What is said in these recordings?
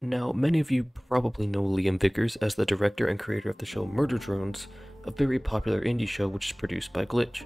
Now, many of you probably know Liam Vickers as the director and creator of the show Murder Drones, a very popular indie show which is produced by Glitch.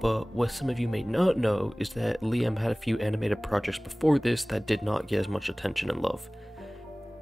But what some of you may not know is that Liam had a few animated projects before this that did not get as much attention and love.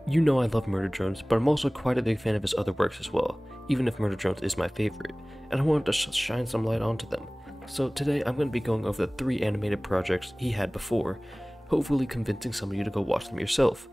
You know I love Murder Drones, but I'm also quite a big fan of his other works as well, even if Murder Drones is my favorite, and I wanted to sh shine some light onto them. So today I'm going to be going over the three animated projects he had before, hopefully convincing some of you to go watch them yourself.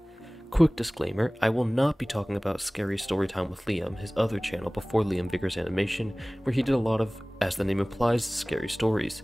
Quick disclaimer, I will not be talking about Scary Storytime with Liam, his other channel before Liam Vickers Animation, where he did a lot of, as the name implies, scary stories.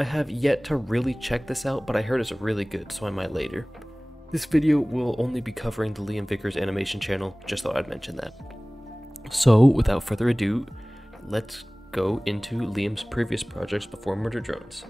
I have yet to really check this out, but I heard it's really good, so I might later. This video will only be covering the Liam Vickers Animation channel, just thought I'd mention that. So, without further ado, let's go into Liam's previous projects before Murder Drones.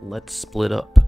Let's split up.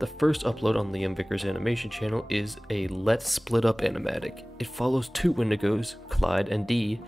The first upload on Liam Vickers' animation channel is a Let's Split Up animatic. It follows two Wendigos, Clyde and Dee,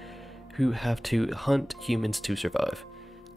who have to hunt humans to survive.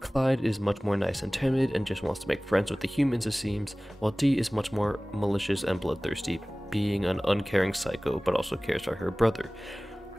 Clyde is much more nice and timid and just wants to make friends with the humans it seems, while Dee is much more malicious and bloodthirsty, being an uncaring psycho but also cares for her brother.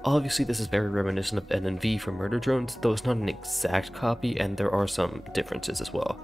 Obviously this is very reminiscent of N and V from Murder Drones, though it's not an exact copy and there are some differences as well.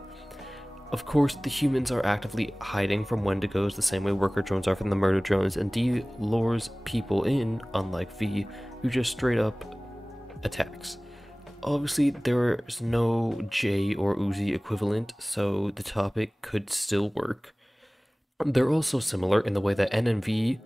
Of course, the humans are actively hiding from Wendigos the same way worker drones are from the murder drones, and D lures people in, unlike V, who just straight up attacks. Obviously, there's no J or Uzi equivalent, so the topic could still work. They're also similar in the way that N and V,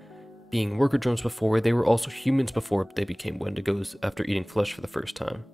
being worker drones before, they were also humans before they became Wendigos after eating flesh for the first time.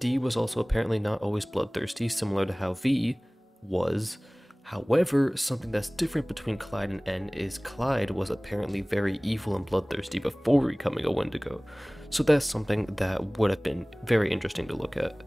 D was also apparently not always bloodthirsty, similar to how V, was. However, something that's different between Clyde and N is Clyde was apparently very evil and bloodthirsty before becoming a Wendigo, so that's something that would have been very interesting to look at.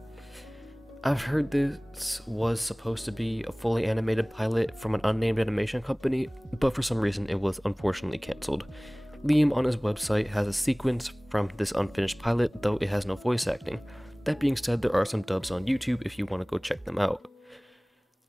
I've heard this was supposed to be a fully animated pilot from an unnamed animation company, but for some reason it was unfortunately cancelled. Liam on his website has a sequence from this unfinished pilot, though it has no voice acting. That being said, there are some dubs on YouTube if you want to go check them out.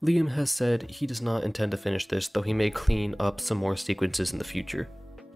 Liam has said he does not intend to finish this, though he may clean up some more sequences in the future.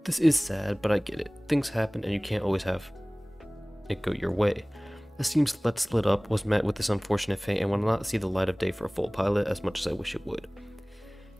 This is sad, but I get it. Things happen and you can't always have it go your way. Seems Let's Split Up was met with this unfortunate fate and will not see the light of day for a full pilot as much as I wish it would.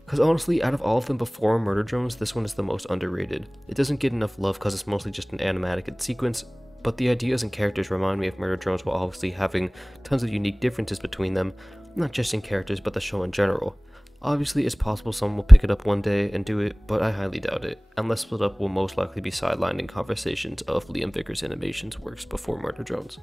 Because honestly, out of all of them before Murder Drones, this one is the most underrated. It doesn't get enough love because it's mostly just an animatic sequence, but the ideas and characters remind me of Murder Drones while obviously having tons of unique differences between them, not just in characters, but the show in general. Obviously, it's possible someone will pick it up one day and do it, but I highly doubt it, Unless Split Up will most likely be sidelined in conversations of Liam Vickers' Animation's works before Murder Drones.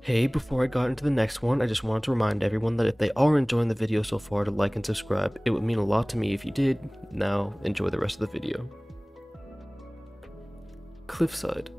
Hey, before I got into the next one, I just wanted to remind everyone that if they are enjoying the video so far to like and subscribe, it would mean a lot to me if you did. Now, enjoy the rest of the video. Cliffside.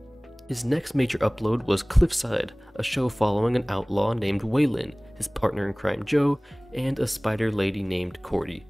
His next major upload was Cliffside, a show following an outlaw named Waylon, his partner in crime Joe, and a spider lady named Cordy.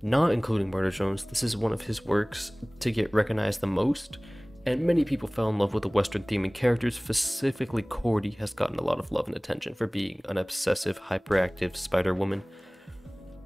Not including Murder Drones, this is one of his works to get recognized the most, and many people fell in love with the western theme and characters, specifically Cordy has gotten a lot of love and attention for being an obsessive, hyperactive spider woman.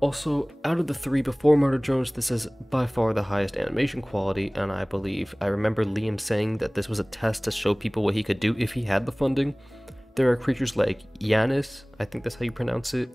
Also, out of the three before Murder Drones, this is by far the highest animation quality, and I believe I remember Liam saying that this was a test to show people what he could do if he had the funding. There are creatures like Yanis, I think that's how you pronounce it.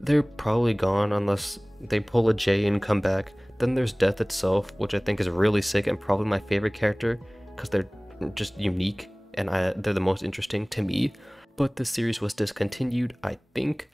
They're probably gone unless they pull a J and come back. Then there's Death itself, which I think is really sick and probably my favorite character because they're just unique and I, they're the most interesting to me. But the series was discontinued, I think.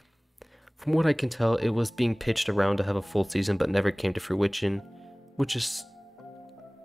From what I can tell, it was being pitched around to have a full season but never came to fruition, which is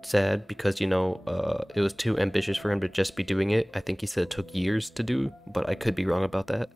sad because you know uh, it was too ambitious for him to just be doing it. I think he said it took years to do, but I could be wrong about that.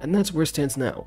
And that's where it stands now.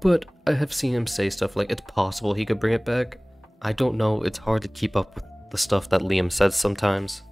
But I have seen him say stuff like it's possible he could bring it back. I don't know, it's hard to keep up with the stuff that Liam says sometimes.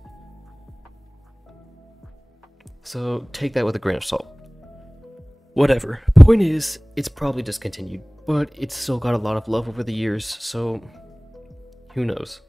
So take that with a grain of salt. Whatever. Point is, it's probably discontinued, but it's still got a lot of love over the years, so who knows.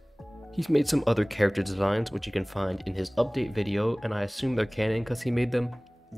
He's made some other character designs, which you can find in his update video, and I assume they're canon because he made them?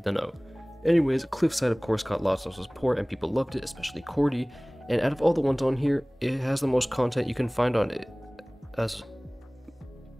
Dunno. Anyways, Cliffside of course got lots of support and people loved it, especially Cordy, And out of all the ones on here, it has the most content you can find on it. As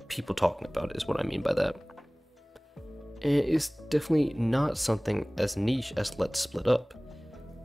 people talking about it is what I mean by that. And it's definitely not something as niche as Let's Split Up.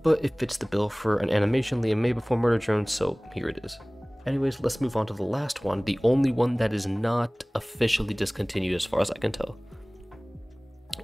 But it fits the bill for an animation Liam made before Murder Drone, so here it is. Anyways, let's move on to the last one, the only one that is not officially discontinued as far as I can tell.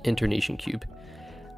Internecion Cube.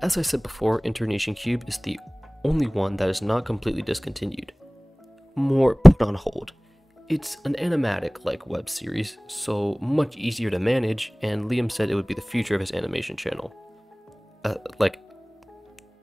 As I said before, Internecion Cube is the only one that is not completely discontinued. More put on hold. It's an animatic like web series, so much easier to manage, and Liam said it would be the future of his animation channel. Uh, like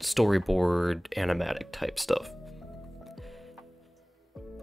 storyboard, animatic type stuff.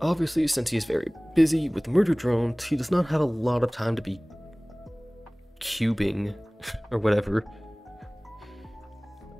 Obviously, since he is very busy with murder drones, he does not have a lot of time to be cubing or whatever.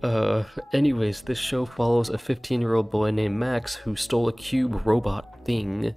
Uh, anyways, this show follows a 15 year old boy named Max who stole a cube robot thing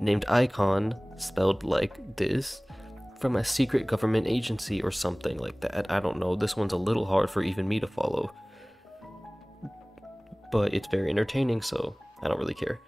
named Icon, spelled like this, from a secret government agency or something like that. I don't know, this one's a little hard for even me to follow. But it's very entertaining, so I don't really care.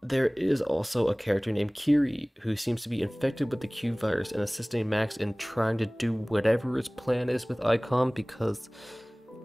There is also a character named Kiri who seems to be infected with the Q virus and assisting Max in trying to do whatever his plan is with Icon because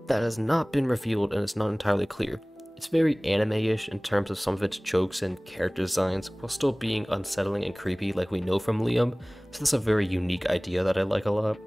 that has not been revealed and it's not entirely clear. It's very anime-ish in terms of some of its jokes and character designs, while still being unsettling and creepy like we know from Liam, so that's a very unique idea that I like a lot.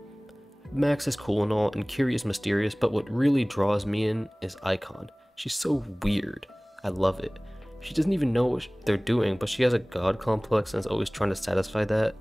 Max is cool and all, and Kiri is mysterious, but what really draws me in is Icon. She's so weird. I love it. She doesn't even know what they're doing, but she has a god complex and is always trying to satisfy that,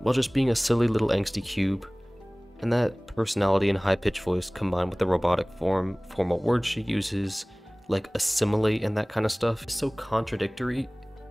while just being a silly little angsty cube. And that personality and high-pitched voice combined with the robotic form, formal words she uses, like assimilate and that kind of stuff, is so contradictory.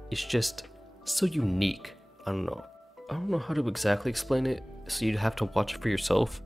It's just so unique. I don't know. I don't know how to exactly explain it, so you'd have to watch it for yourself.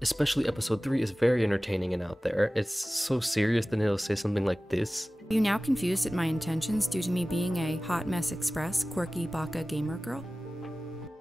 Especially episode 3 is very entertaining and out there. It's so serious that it'll say something like this, Are you now confused at my intentions due to me being a Hot Mess Express quirky baka gamer girl?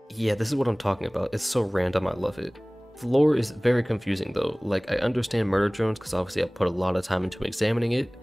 Yeah, this is what I'm talking about. It's so random, I love it. The lore is very confusing though. Like, I understand murder drones because obviously I put a lot of time into examining it,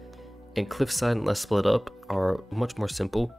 and Cliffside and Let's Split Up are much more simple.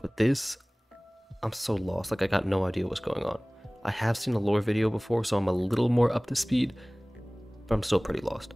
But this, I'm so lost. Like, I got no idea what's going on. I have seen a lore video before, so I'm a little more up to speed, but I'm still pretty lost.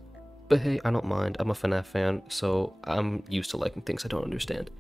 But hey, I don't mind. I'm a FNAF fan, so I'm used to liking things I don't understand.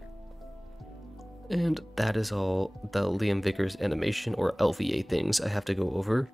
And that is all the Liam Vickers animation or LVA things I have to go over.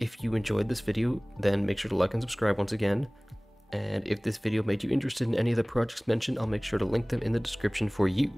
If you enjoyed this video, then make sure to like and subscribe once again. And if this video made you interested in any of the projects mentioned, I'll make sure to link them in the description for you.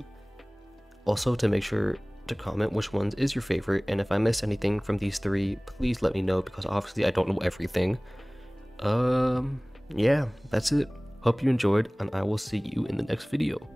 Also, to make sure to comment which ones is your favorite, and if I miss anything from these three, please let me know because obviously I don't know everything. Um, yeah, that's it. Hope you enjoyed, and I will see you in the next video.